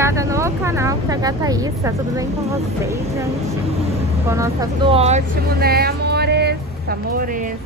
ligada no canal que é a Gata Issa. Tudo bem com vocês, gente? Com nós tá tudo ótimo, né, amores? Amores.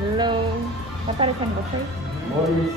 Hello. Tá aparecendo vocês? Oi.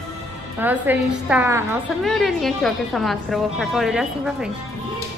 Nossa, a gente tá... Nossa, minha orelhinha aqui, ó, com essa máscara. Eu vou ficar com a orelha assim pra frente.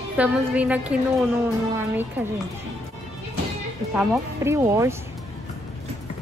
Estamos vindo aqui no, no, no Amica, gente. E tá mó frio hoje.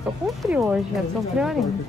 Tô com frio hoje, eu sou friorenta.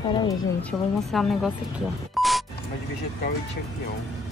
Pera aí, gente, eu vou mostrar um negócio aqui, ó. Mas de vegetal e mesmo.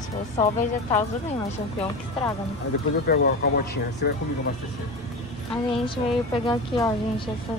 Se for só o vegetal, tudo bem, mas campeão que estraga, né? Aí depois eu pego com a motinha. Você vai comigo abastecer. A gente veio pegar aqui, ó, gente, essa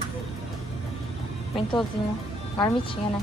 bentozinho. Marmitinha, né?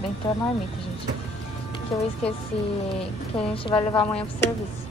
Bentô é marmita, gente. Que eu esqueci que a gente vai levar amanhã pro serviço.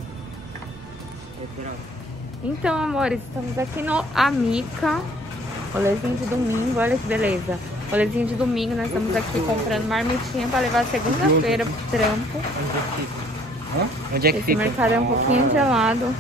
Então, amores, estamos aqui no Amica. Rolezinho de domingo, olha que beleza. Rolezinho de domingo, nós estamos aqui comprando marmitinha pra levar segunda-feira pro trampo. Onde é que Esse fica? mercado é um pouquinho gelado.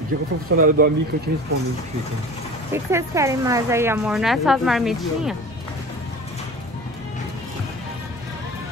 O dia que eu for funcionário do Amica, eu te respondo onde fica. O que, que vocês querem mais aí, amor? Não é só as marmitinhas?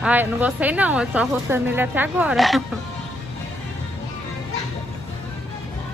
Ai, eu não gostei não, eu tô arrotando ele até agora.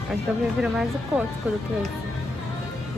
Acho que eu prefiro mais o cosco do que esse.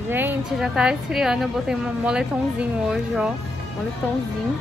Gente, já tá esfriando, eu botei um moletomzinho hoje, ó. Moletomzinho.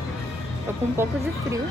Tô com um pouco de frio.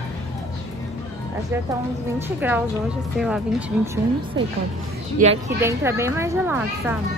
Acho que já tá uns 20 graus hoje, sei lá, 20, 21, não sei quanto. E aqui dentro é bem mais gelado, sabe?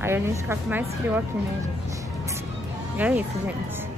Aí a gente fica com mais frio aqui, né, gente? E é isso, gente.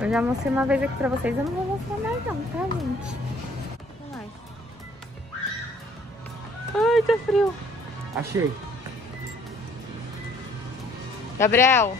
Eu já mostrei uma vez aqui pra vocês, eu não vou mostrar mais não, tá, gente? Ai, tá frio. Achei. Gabriel.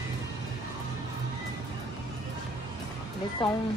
Eles estão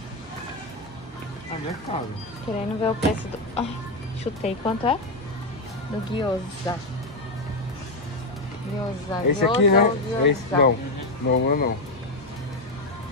Ah, mercado. querendo ver o preço do... Ai, chutei. Quanto é? Do gyoza. Gyoza. Esse gyoza aqui, né? gyoza? Esse, não. Não, não, não.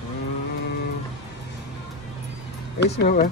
Hum... Esse mesmo, é.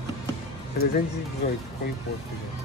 318 com imposto. já.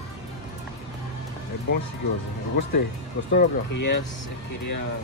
É bom esse gyoza. Eu gostei. Gostou, Gabriel? Queria, eu queria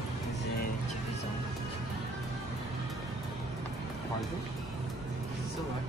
Celular.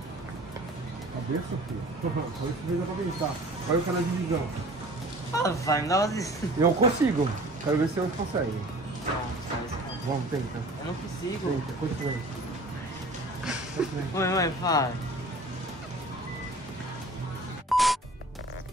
Cabeça, filho. Foi isso que dá pra pensar. Vai o canal de divisão. Ah, vai me dar umas... Eu consigo. Quero ver se eu consegue. Isso não. Vamos, tenta. Eu não consigo. Tenta. Vem? Mãe, mãe, fala.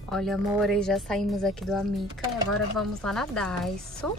Olha, amores, já saímos aqui do Amica e agora vamos lá na Daiso.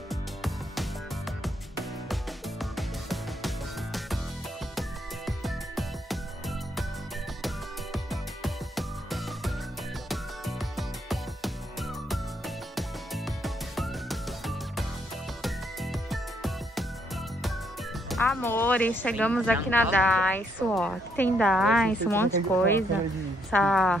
Amores, chegamos aqui na Daiso, ó. Aqui tem Daiso, um monte de coisa. Essa?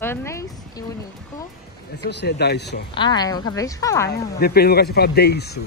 Anes e o Nico. Essa eu sei, dá isso. Ah, eu acabei de falar, né, amor? Depende do lugar que você fala, dê isso.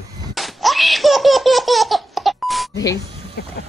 Isso.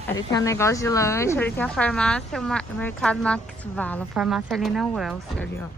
Ali tem um negócio de lanche, ali tem a farmácia, o, mercado Max Vala. A farmácia ali na Wells, ali, ó.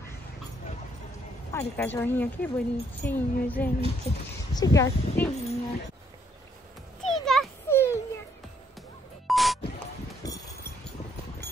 Olha o cachorrinho aqui, bonitinho, gente. Que gracinha.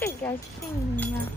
Que gracinha.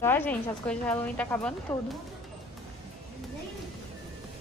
Ó, gente, as coisas de Halloween tá acabando tudo.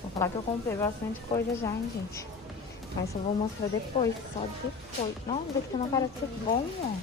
Vou falar que eu comprei bastante coisa já, hein, gente. Mas só vou mostrar depois, só depois. Nossa, que tem uma cara de ser bom, ó.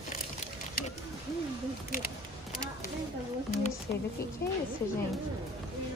Não sei do que que é isso, gente.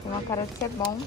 Tem uma cara de ser bom.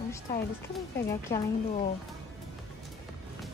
Onde tá eles? Que eu pegar aqui além do...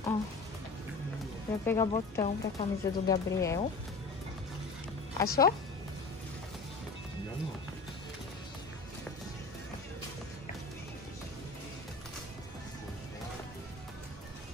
Ó. Eu vou pegar botão pra camisa do Gabriel. Achou? Ainda não.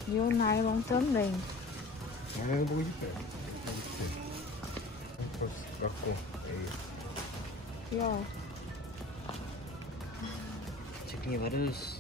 E o nylon também. Mas é um pouco de pé. Da cor. É isso. E ó, tem vários.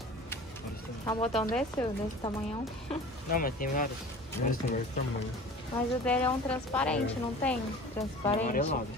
é um botão desse, desse tamanhão. Não, mas tem vários. Não tem esse tamanho. Mas o dele é um transparente, É. não tem? Transparente. Amarelado.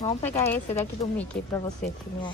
Vamos pegar esse daqui do Mickey pra você, filho, ó.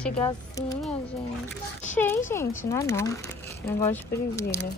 Que gracinha, gente. Achei, gente, não é não. Negócio de presilha.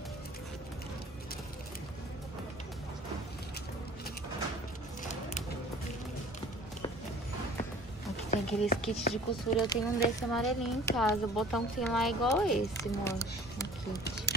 Aqui tem aqueles kits de costura. Eu tenho um desse amarelinho em casa. O botão que tem lá é igual esse, moço. Um kit.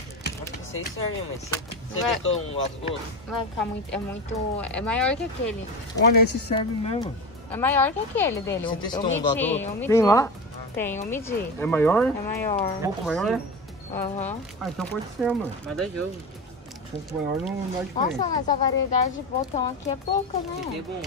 Vocês servem, mas você, você Vai. testou um lado do outro? Vai ficar muito... É muito... É maior que aquele. Olha, esse serve mesmo. É maior que aquele dele. Você testou eu um medi, eu medi. Tem lá? Tem, eu medi. É maior? É maior. Um pouco maior? Aham. Ah, então pode ser, mano. Mas dá jogo. Um pouco maior não dá diferença. Nossa, mas a variedade de botão aqui é pouca, aqui é né? bom.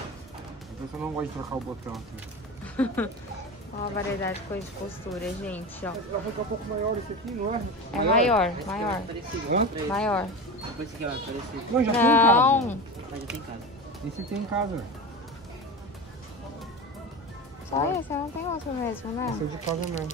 A pessoa não gosta de trocar o botão assim. Olha a variedade de coisa de costura, gente, ó. Vai ficar um pouco maior esse aqui, não é? É maior, Esse aqui é maior, esse. maior. Aqui é mais parecido. Não, já tem em casa. Não, tem em casa. Esse tem em casa. só esse, não tem outro mesmo, né? Esse é de casa mesmo.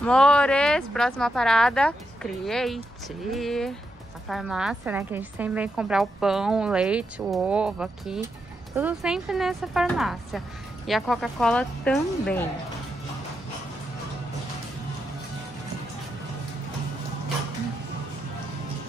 Amores, próxima parada, Create. A farmácia, né? Que a gente sempre vem comprar o pão, o leite, o ovo aqui. Tudo sempre nessa farmácia. E a Coca-Cola também.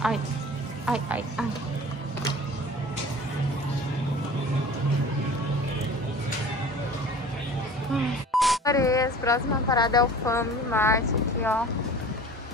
Ai, ai, ai, ai. Amores, próxima parada é o Family Mart aqui, ó.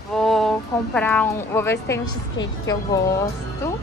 Vou comprar um. Vou ver se tem um cheesecake que eu gosto.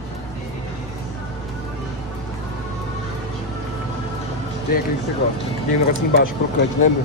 Tem aquele que você gosta. Tem um negócio embaixo, crocante, né, meu?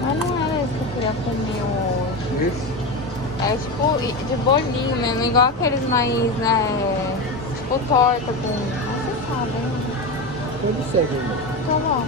Mas não era esse que eu queria comer hoje. Esse? É tipo de bolinho mesmo, igual aqueles mais, né? Tipo torta com. Você sabe, né? Todo segue, irmão. Tá bom.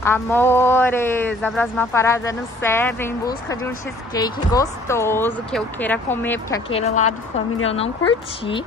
Amores, a próxima parada é no Seven em busca de um cheesecake gostoso que eu queira comer, porque aquele lá do Family eu não curti.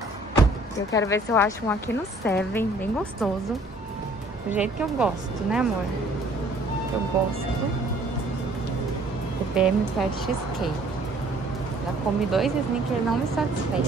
Eu quero ver se eu acho um aqui no Seven, bem gostoso. Do jeito que eu gosto, né, amor? Que eu gosto. TPM pede cheesecake. Já comi dois sneakers não me satisfez.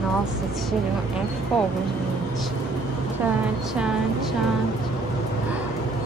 Nossa, esse cheirinho é fogo, gente. Tchan, tchan, tchan.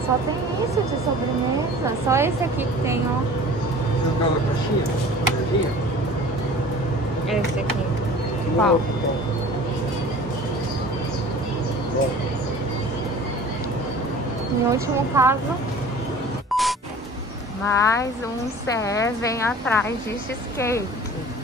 Só tem isso de sobremesa. Só esse aqui que tem, ó. Você não tá na caixinha? Esse aqui. Qual? Em último caso, mais um Seven atrás de cheesecake.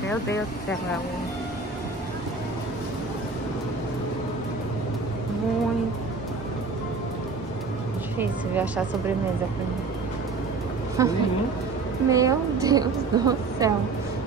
Meu Deus do céu, é um... Muito difícil de achar sobremesa pra mim. Meu Deus do céu.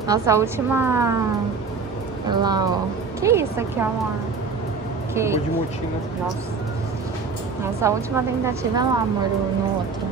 Nossa última. Olha lá, ó. Que isso aqui, amor? Que. de motina. Nossa. Nossa última tentativa lá, amor, no outro.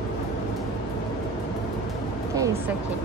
Que isso aqui?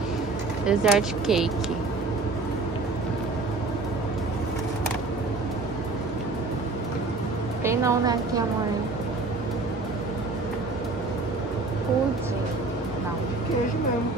Dessert cake. Tem não, né, aqui, amor? Pudim. Não. Queijo mesmo.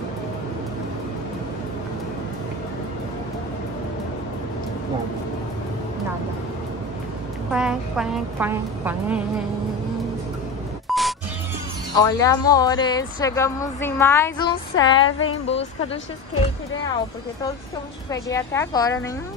Olha, amores, chegamos em mais um Seven em busca do cheesecake ideal. Porque todos que eu peguei até agora, nenhum,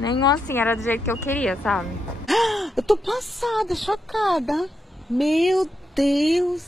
nenhum assim era do jeito que eu queria, sabe? Eu tô passada, chocada. Meu Deus.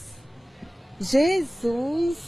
Jesus.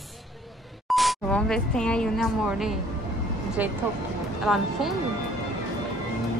Vamos ver se tem aí, né, amor? aí, Do jeito que eu. É lá no fundo?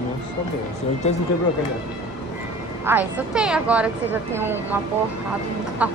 não sabemos. Então você quebrou a caneta. Ah, isso tem agora que você já tem uma porrada em casa.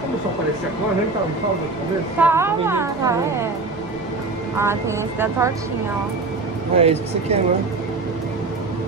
Como só aparecia agora, né? Tava falta de cabeça? Tá lá, tá, é. Ah, tem esse da tortinha, ó. É isso que você quer, né?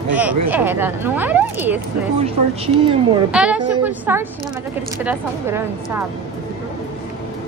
Tá vendo? É, era, não era isso, né? Tipo de tortinha, amor. Era tipo de tortinha, mas aquele inspiração grande, sabe?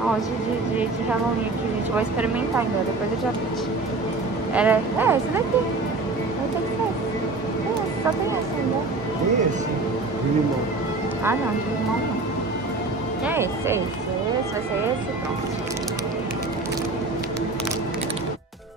Ó, de, de, de, de aqui, gente. Vou experimentar ainda, depois eu já pedi. Era, é, esse daqui. Só tem esse ainda. Tem esse? De limão. Ah, não, de limão não. É esse, é esse. Esse vai ser esse, pronto.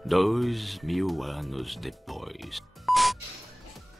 Dois mil anos depois.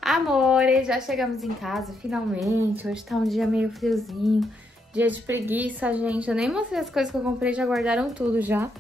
Amores, já chegamos em casa, finalmente. Hoje tá um dia meio friozinho. Dia de preguiça, gente. Eu nem mostrei as coisas que eu comprei, já guardaram tudo já.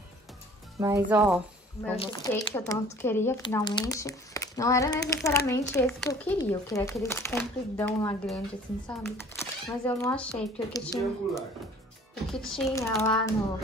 Mas, ó, o meu cheesecake que eu tanto queria, finalmente. Não era necessariamente esse que eu queria. Eu queria aquele compridão lá grande, assim, sabe? Mas eu não achei, porque o que tinha... O que tinha lá no...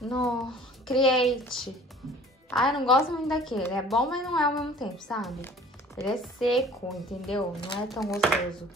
No Create. Ah, eu não gosto muito daquele. É bom, mas não é ao mesmo tempo, sabe? Ele é seco, entendeu? Não é tão gostoso.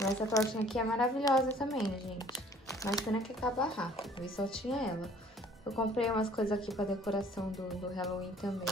Mas essa tortinha aqui é maravilhosa também, né, gente? Mas pena que acaba rápido. E só tinha ela. Eu comprei umas coisas aqui pra decoração do, do Halloween também.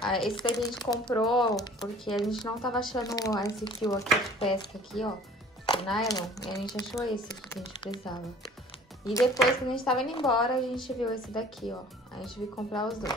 Ah, esse daqui a gente comprou porque a gente não tava achando esse fio aqui de pesca aqui, ó. Nylon. E a gente achou esse aqui que a gente precisava. E depois, quando a gente tava indo embora, a gente viu esse daqui, ó. A gente viu comprar os dois.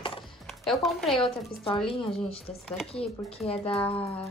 Eu comprei outra pistolinha, gente, desse daqui, porque é da...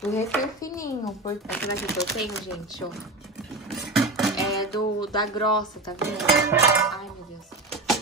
Do refil fininho. Porque essa daqui que eu tenho, gente, ó. É do da grossa, tá vendo? Ai, meu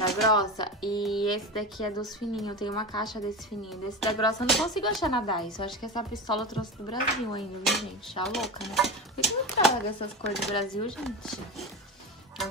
Da grossa. E esse daqui é dos fininhos. Tenho uma caixa desse fininho. Desse da grossa eu não consigo achar nada isso. Eu acho que essa pistola eu trouxe do Brasil ainda, viu, gente? A louca, né? Por que não traga essas coisas do Brasil, gente?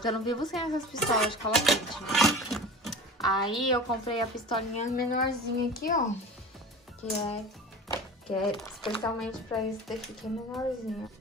Eu não vivo sem essas pistolas de colorante, né? Aí eu comprei a pistolinha menorzinha aqui, ó. Que é, que é especialmente pra esse daqui, que é menorzinho.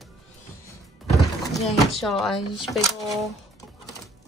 Gente, ó, a gente pegou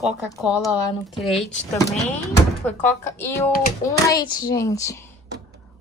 Coca-Cola lá no crate também. Foi Coca... E o, um leite, gente.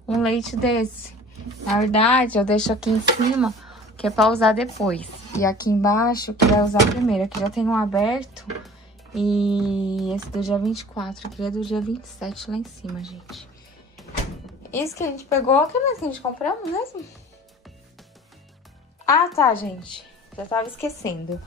Um leite desse. Na verdade, eu deixo aqui em cima, que é pra usar depois. E aqui embaixo, que vai usar primeiro. Aqui já tem um aberto. E esse do dia 24, aquele é do dia 27 lá em cima, gente. Esse que a gente pegou, que mais que a gente compramos mesmo? Ah, tá, gente. Já tava esquecendo.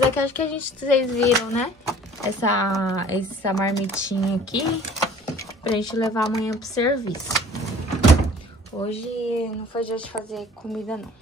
Esse aqui acho que a gente, vocês viram, né? Essa, essa marmitinha aqui, pra gente levar amanhã pro serviço. Hoje não foi dia de fazer comida, não.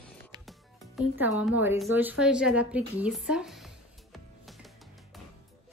Então, amores, hoje foi o dia da preguiça.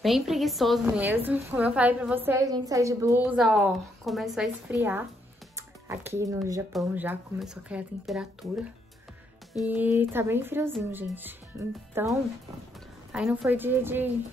Bem preguiçoso mesmo. Como eu falei pra vocês, a gente sai de blusa, ó, começou a esfriar. Aqui no Japão já começou a cair a temperatura. E tá bem friozinho, gente. Então, aí não foi dia de...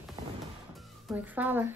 Como é que fala?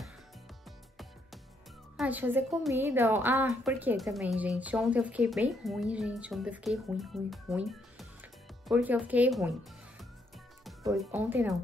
Ah, de fazer comida. Ah, por que também, gente? Ontem eu fiquei bem ruim, gente. Ontem eu fiquei ruim, ruim, ruim. Porque eu fiquei ruim. Foi ontem não.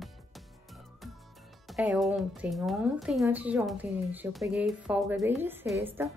É, ontem. Ontem, antes de ontem, gente. Eu peguei folga desde sexta.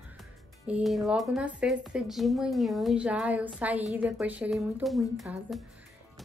E logo na sexta de manhã já eu saí, depois cheguei muito ruim em casa.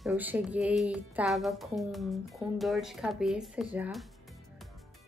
Eu cheguei tava com, com dor de cabeça já.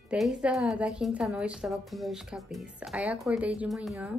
Desde a da quinta noite tava com dor de cabeça. Aí acordei de manhã,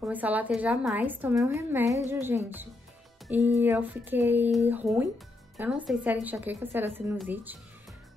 comecei a latejar mais, tomei um remédio, gente. E eu fiquei ruim. Eu não sei se era enxaqueca, se era sinusite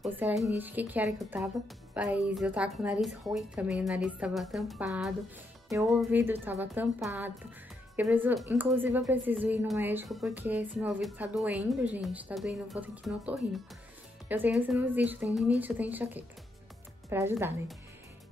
ou se era rinite, o que que era que eu tava. Mas eu tava com o nariz ruim também, o nariz tava tampado, meu ouvido tava tampado. Eu preciso, inclusive, eu preciso ir no médico porque esse meu ouvido tá doendo, gente. Tá doendo, eu vou ter que ir no otorrino. Eu tenho sinusite, eu tenho rinite, eu tenho enxaqueca. Pra ajudar, né?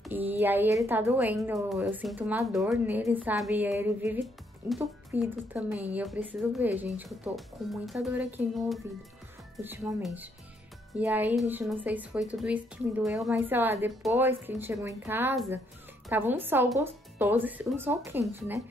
E aí ele tá doendo, eu sinto uma dor nele, sabe? E aí ele vive entupido também. E eu preciso ver, gente, que eu tô com muita dor aqui no ouvido ultimamente. E aí, gente, não sei se foi tudo isso que me doeu, mas sei lá, depois que a gente chegou em casa, tava um sol gostoso, um sol quente, né?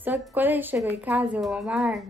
Só que quando gente chegou em casa, eu amar,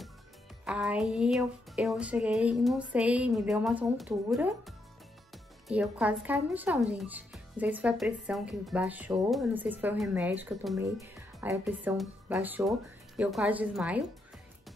aí eu, eu cheguei, não sei, me deu uma tontura e eu quase caí no chão, gente. Não sei se foi a pressão que baixou, eu não sei se foi o remédio que eu tomei, aí a pressão baixou e eu quase desmaio.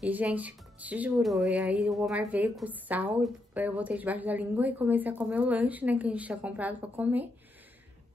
E, gente, te juro. E aí o Omar veio com sal, eu botei debaixo da língua e comecei a comer o lanche, né, que a gente tinha comprado pra comer.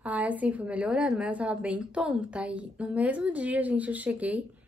Aí, assim, foi melhorando, mas eu tava bem tonta. E no mesmo dia, gente, eu cheguei,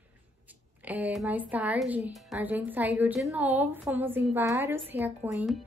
é, mais tarde, a gente saiu de novo, fomos em vários Riacoin,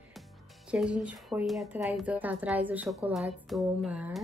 que a gente foi atrás do, atrás do chocolate do Omar.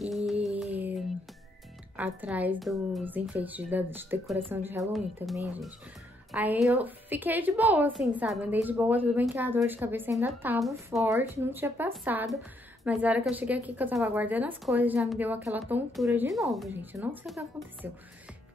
E atrás dos enfeites de, de decoração de Halloween também, gente. Aí eu fiquei de boa, assim, sabe? Andei de boa, tudo bem que a dor de cabeça ainda tava forte, não tinha passado. Mas a hora que eu cheguei aqui, que eu tava guardando as coisas, já me deu aquela tontura de novo, gente. Eu não sei o que aconteceu.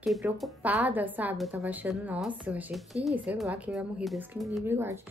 Fiquei preocupada, sabe? Eu tava achando, nossa, eu achei que, sei lá, que eu ia morrer, Deus que me livre e guarde.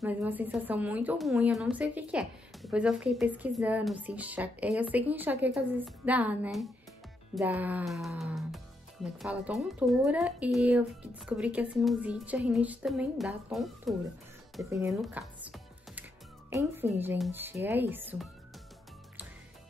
Mas uma sensação muito ruim, eu não sei o que que é. Depois eu fiquei pesquisando, se enxaque... Eu sei que enxaqueca às vezes dá, né? Da como é que fala? Tontura. E eu descobri que a sinusite, a rinite também dá tontura, dependendo do caso. Enfim, gente, é isso.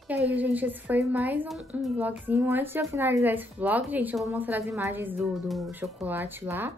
E aí, gente, esse foi mais um, um vlogzinho. Antes de eu finalizar esse vlog, gente, eu vou mostrar as imagens do, do chocolate lá.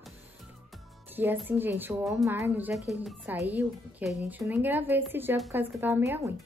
Que assim, gente, o Omar, no dia que a gente saiu, que a gente nem gravei esse dia por causa que eu tava meio ruim.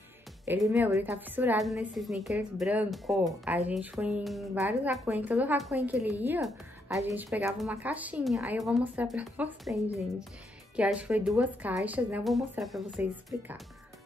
Ele, meu, ele tá fissurado nesse sneakers branco. A gente foi em vários Hakuen. Todo Hakuen que ele ia, a gente pegava uma caixinha. Aí eu vou mostrar pra vocês, gente. Que acho que foi duas caixas, né? Eu vou mostrar pra vocês explicar.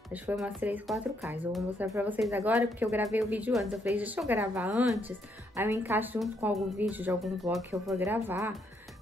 Acho que foi umas três, quatro caixas. Eu vou mostrar pra vocês agora, porque eu gravei o vídeo antes. Eu falei, deixa eu gravar antes. Aí eu encaixo junto com algum vídeo de algum vlog que eu vou gravar.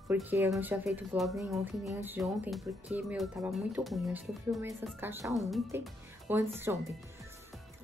Porque eu não tinha feito vlog nem ontem, nem antes de ontem. Porque, meu, tava muito ruim. Acho que eu filmei essas caixas ontem, ou antes de ontem.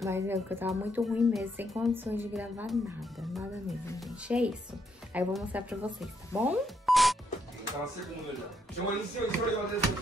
Mas é que eu tava muito ruim mesmo, sem condições de gravar nada, nada mesmo, gente. É isso. Aí eu vou mostrar pra vocês, tá bom?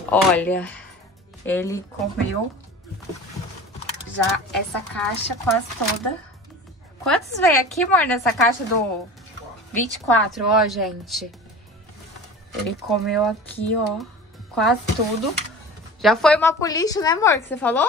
Olha, ele comeu já essa caixa quase toda. Quantos veio aqui, amor, nessa caixa do 24? Ó, gente. Ele comeu aqui, ó, quase tudo. Já foi uma pro lixo, né, amor, que você falou?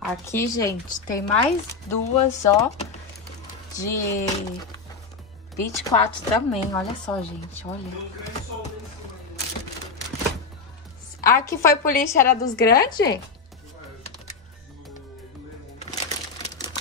Aqui, gente, tem mais duas, ó, de 24 também. Olha só, gente, olha. Aqui foi pro lixo, era dos grandes?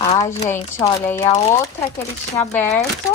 Ah, gente, olha, e a outra que ele tinha aberto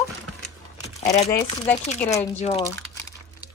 era desse daqui grande, ó.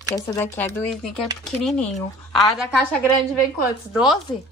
Que essa daqui é do sneaker pequenininho. A da caixa grande vem quantos? 12?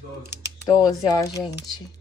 12. 12, ó, gente.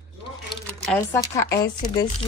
Essa, esse desse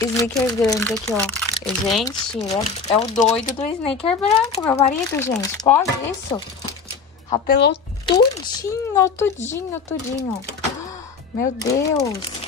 sneaker grande aqui, ó. Gente, é, é, o doido do sneaker branco, meu marido, gente. Pode isso? Rapelou tudinho, tudinho, tudinho. Meu Deus.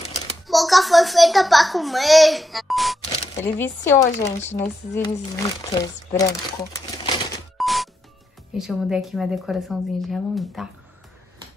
Boca foi feita pra comer. Ele viciou, gente, nesses sneakers branco. Gente, eu mudei aqui minha decoraçãozinha de Halloween, tá?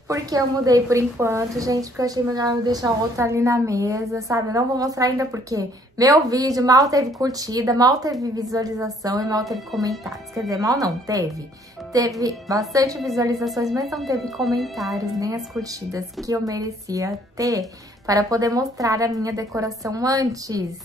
Porque eu mudei por enquanto, gente, porque eu achei melhor eu deixar outra ali na mesa, sabe? Eu não vou mostrar ainda porque meu vídeo mal teve curtida, mal teve visualização e mal teve comentários. Quer dizer, mal não, teve. Teve bastante visualizações, mas não teve comentários, nem as curtidas que eu merecia ter para poder mostrar a minha decoração antes.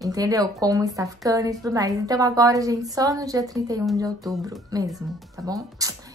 Entendeu? Como está ficando e tudo mais. Então agora, gente, só no dia 31 de outubro mesmo, tá bom?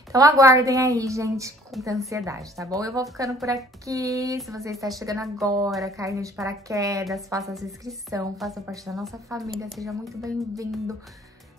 Então aguardem aí, gente, com muita ansiedade, tá bom? Eu vou ficando por aqui. Se você está chegando agora, caindo de paraquedas, faça a sua inscrição, faça parte da nossa família, seja muito bem-vindo.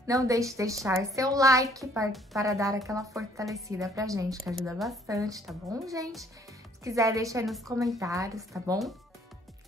Não deixe de deixar seu like para, para dar aquela fortalecida pra gente, que ajuda bastante, tá bom, gente? Se quiser, deixa aí nos comentários, tá bom?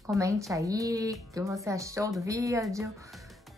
Comente aí o que você achou do vídeo,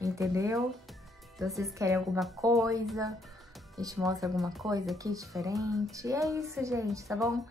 entendeu? Se vocês querem alguma coisa a gente mostra alguma coisa aqui diferente. E é isso, gente, tá bom?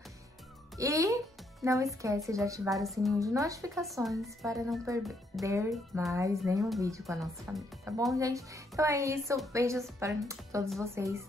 E não esquece de ativar o sininho de notificações para não perder mais nenhum vídeo com a nossa família, tá bom, gente? Então é isso, beijos para todos vocês.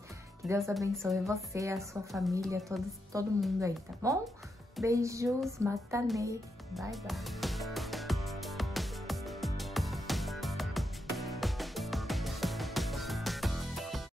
Que Deus abençoe você, a sua família, todos, todo mundo aí, tá bom? Beijos, matanê, bye bye.